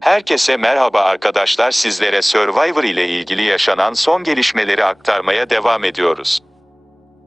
Herkese merhaba arkadaşlar sizlere Survivor ile ilgili yaşanan son gelişmeleri aktarmaya devam ediyoruz.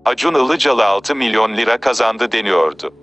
Acun Ilıcalı 6 milyon lira kazandı deniyordu.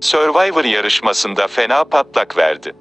Survivor yarışmasında fena patlak verdi.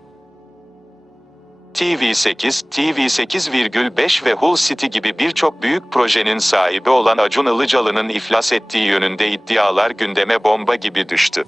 TV8, TV8,5 ve Hull City gibi birçok büyük projenin sahibi olan Acun Ilıcalı'nın iflas ettiği yönünde iddialar gündeme bomba gibi düştü.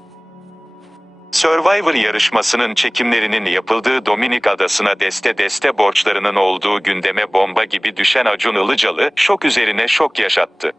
Survivor yarışmasının çekimlerinin yapıldığı Dominik Adası'na deste deste borçlarının olduğu gündeme bomba gibi düşen Acun Ilıcalı, şok üzerine şok yaşattı.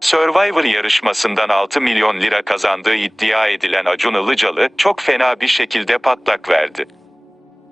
Survivor yarışmasından 6 milyon lira kazandığı iddia edilen Acun Ilıcalı, çok fena bir şekilde patlak verdi.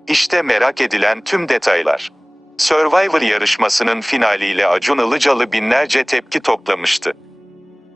İşte merak edilen tüm detaylar. Survivor yarışmasının finaliyle Acun Ilıcalı binlerce tepki toplamıştı.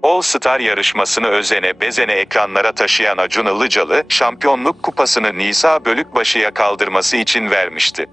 All Star yarışmasını özene bezene ekranlara taşıyan Acun Ilıcalı, şampiyonluk kupasını Nisa Bölükbaşı'ya kaldırması için vermişti.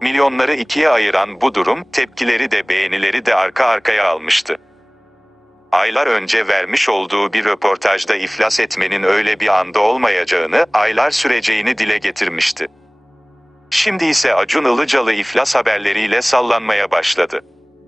Milyonları ikiye ayıran bu durum, tepkileri de beğenileri de arka arkaya almıştı. Aylar önce vermiş olduğu bir röportajda iflas etmenin öyle bir anda olmayacağını, aylar süreceğini dile getirmişti. Şimdi ise Acun Ilıcalı iflas haberleriyle sallanmaya başladı.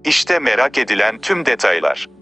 İşte merak edilen tüm detaylar.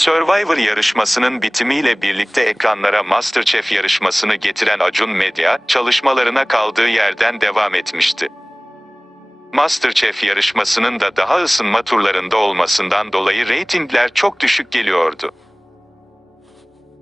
Survivor yarışmasının bitimiyle birlikte ekranlara MasterChef yarışmasını getiren Acun Medya, çalışmalarına kaldığı yerden devam etmişti. MasterChef yarışmasının da daha ısınma turlarında olmasından dolayı reytingler çok düşük geliyordu.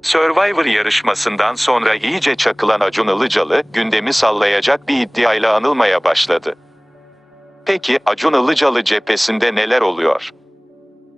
Survivor yarışmasından sonra iyice çakılan Acun Ilıcalı, gündemi sallayacak bir iddiayla anılmaya başladı. Peki Acun Ilıcalı cephesinde neler oluyor?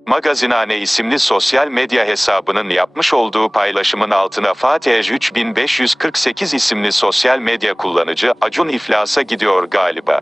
Magazinane isimli sosyal medya hesabının yapmış olduğu paylaşımın altına Fatih 3548 isimli sosyal medya kullanıcı Acun iflasa gidiyor galiba.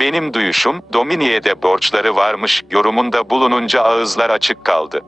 Benim duyuşum, Dominiye'de borçları varmış yorumunda bulununca ağızlar açık kaldı.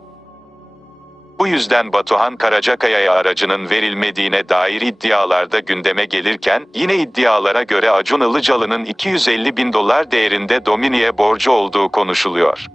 Bu yüzden Batuhan Karacakaya'ya aracının verilmediğine dair iddialar da gündeme gelirken, yine iddialara göre Acun Ilıcalı'nın 250 bin dolar değerinde Dominiye borcu olduğu konuşuluyor.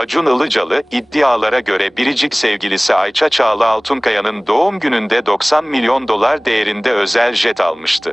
Acun Ilıcalı, iddialara göre biricik sevgilisi Ayça Çağla Altunkaya'nın doğum gününde 90 milyon dolar değerinde özel jet almıştı.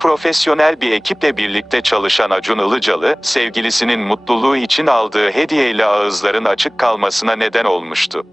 Profesyonel bir ekiple birlikte çalışan Acun Ilıcalı, sevgilisinin mutluluğu için aldığı hediyeyle ağızların açık kalmasına neden olmuştu.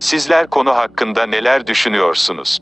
Sizler konu hakkında neler düşünüyorsunuz?